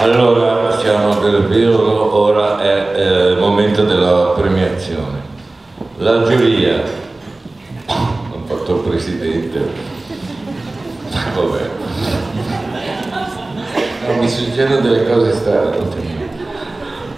Allora, siamo periodo, ora è eh, il momento della premiazione. La giuria, ho fatto il presidente, vabbè, no, mi succedono delle cose strane,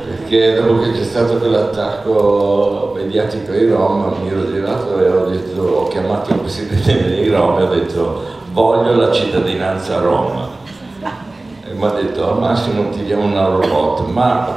perché dopo che c'è stato quell'attacco mediatico ai Rom, mi ero girato e ho, detto, ho chiamato il presidente dei Rom e ho detto voglio la cittadinanza Roma mi ha detto al massimo ti diamo una robot, ma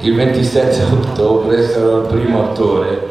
il 27 ottobre sarò il primo attore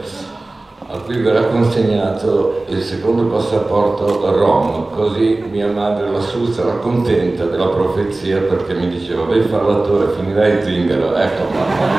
a cui verrà consegnato il secondo passaporto ROM, così mia madre lassù sarà contenta della profezia perché mi diceva vai fare l'attore, finirai zingaro, ecco mamma,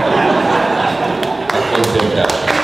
accontentata.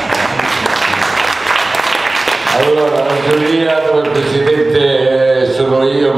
Allora, la giuria dove il presidente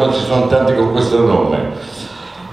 ma ci sono tanti con questo nome.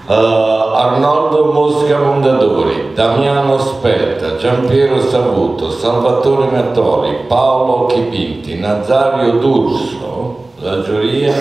Uh, Arnoldo Mosca Mondadori, Damiano Spetta, Giampiero Savuto, Salvatore Mattoli, Paolo Chipinti, Nazario D'Urso, la giuria,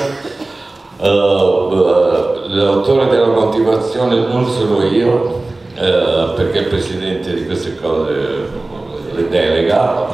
uh, uh, l'autore della motivazione non sono io, perché il presidente di queste cose le delega,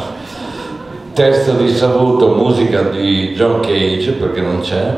testo di Savuto, musica di John Cage, perché non c'è,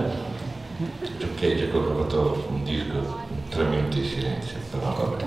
Quello che ha un disco tre minuti di silenzio, però vabbè,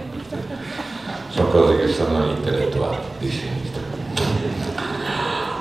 sono cose che gli intellettuali di sinistra.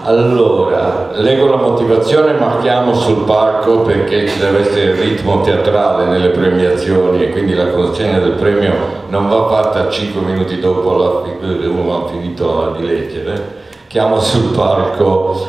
Allora, leggo la motivazione, marchiamo sul palco perché ci deve essere il ritmo teatrale nelle premiazioni e quindi la consegna del premio non va fatta 5 minuti dopo la, uno ha finito di leggere. Chiamo sul palco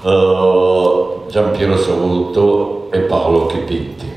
uh, Giampiero Savuto e Paolo Chipinti.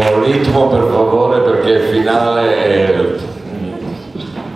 Con ritmo per favore perché il finale è...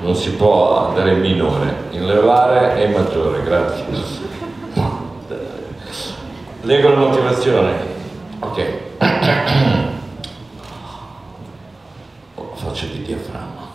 non si può andare in minore, in levare e in maggiore, grazie. Leggo la motivazione. Ok. Faccio di diaframma.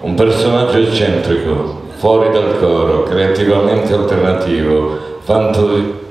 Un personaggio eccentrico, fuori dal coro, creativamente alternativo,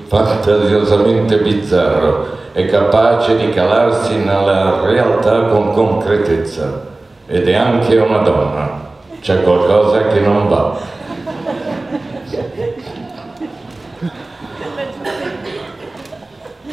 fantasiosamente bizzarro, è capace di calarsi nella realtà con concretezza ed è anche una donna. C'è qualcosa che non va.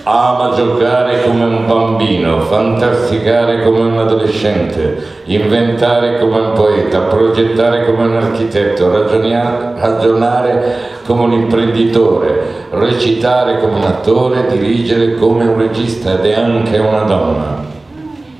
Ama giocare come un bambino, fantasticare come un adolescente, inventare come un poeta, progettare come un architetto, ragionare come un imprenditore, recitare come un attore, dirigere come un regista ed è anche una donna.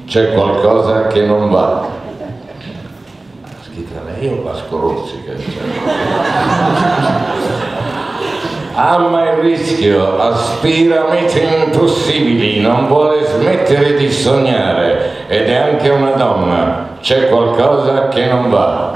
C'è qualcosa che non va. Scritta lei o Vasco Rossi? Ama il rischio, aspira a mete impossibili, non vuole smettere di sognare ed è anche una donna, c'è qualcosa che non va.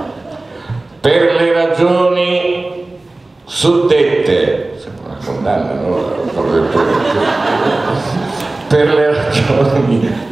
Per le ragioni suddette, sembra una condanna, no? Per le ragioni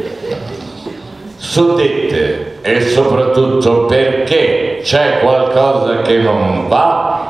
suddette e soprattutto perché c'è qualcosa che non va,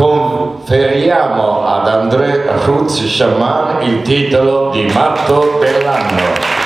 conferiamo ad André Ruz Shaman il titolo di matto dell'anno.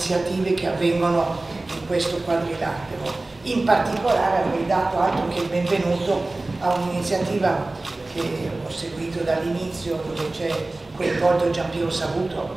Iniziative che avvengono in questo quadrilatero. In particolare avrei dato altro che il benvenuto a un'iniziativa che ho seguito dall'inizio dove c'è coinvolto Giampiero Savuto,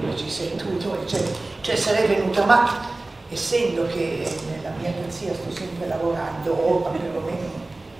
dove ci sei tu, dove cioè sarei venuta, ma essendo che nella mia agenzia sto sempre lavorando, o perlomeno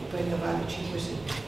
il premio vale 5 settimane.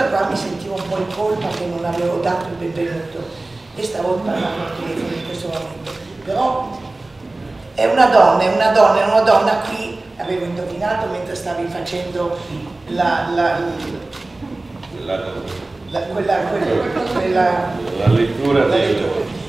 da qua mi sentivo un po' in colpa che non avevo dato il benvenuto e stavo parlando al telefono in questo momento. Però è una donna, è una donna, è una donna qui, avevo indovinato mentre stavi facendo la, la, la, quella, quella, la lettura. del...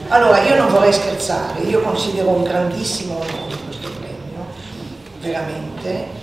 Allora, io non vorrei scherzare, io considero un grandissimo onore questo premio, veramente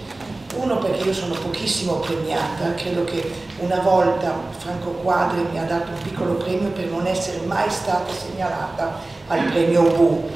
uno perché io sono pochissimo premiata, credo che una volta Franco Quadri mi ha dato un piccolo premio per non essere mai stata segnalata al premio UBU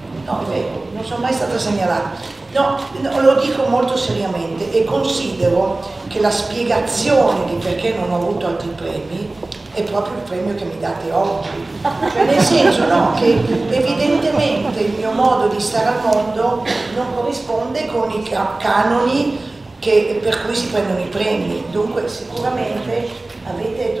No, vero, non sono mai stata segnalata. No, no, lo dico molto seriamente e considero che la spiegazione di perché non ho avuto altri premi è proprio il premio che mi date oggi. Cioè nel senso no, che evidentemente il mio modo di stare al mondo non corrisponde con i canoni che, per cui si prendono i premi. Dunque sicuramente avete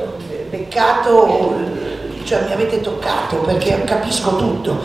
beccato cioè mi avete toccato perché capisco tutto,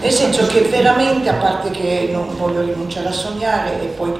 nel senso che veramente, a parte che non voglio rinunciare a sognare e poi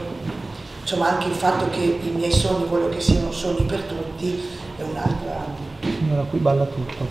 insomma anche il fatto che i miei sogni voglio che siano sogni per tutti è un'altra... Signora, qui balla tutto.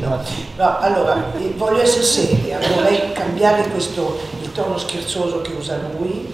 No. no. Allora, eh, voglio essere seria, vorrei cambiare questo, il tono scherzoso che usa lui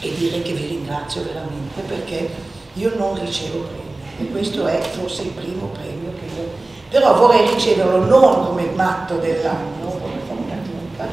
e dire che vi ringrazio veramente perché io non ricevo premi e questo è forse il primo premio che io però vorrei riceverlo non come matto dell'anno, come fortuna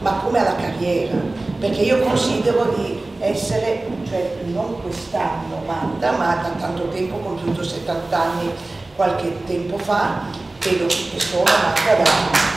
ma come alla carriera, perché io considero di essere, cioè non quest'anno matta, ma da tanto tempo, ho compiuto 70 anni qualche tempo fa, e, lo, sono matta da...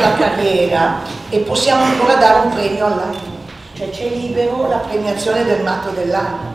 la carriera e possiamo ancora dare un premio all'anno. Cioè c'è libero la premiazione del matto dell'anno.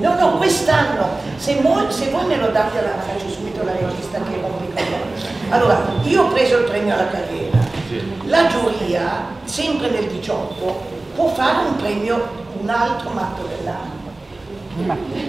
No, no, quest'anno, se, se, voi me lo date alla faccio subito la regista che rompe con Allora, io ho preso il premio alla carriera, la giuria, sempre nel 18, può fare un premio, un altro matto dell'anno.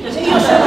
Se io sono...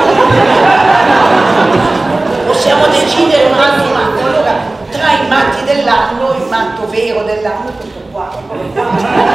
possiamo decidere un altro matto. Allora, tra i matti dell'anno, il matto vero dell'anno, questo qua, qua.